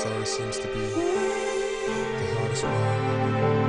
Sorry seems to be the hardest word.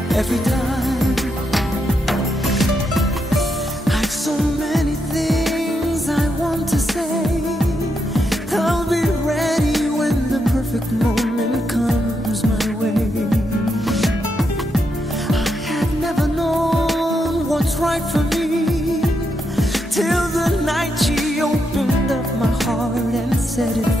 the night she opened up my heart and said it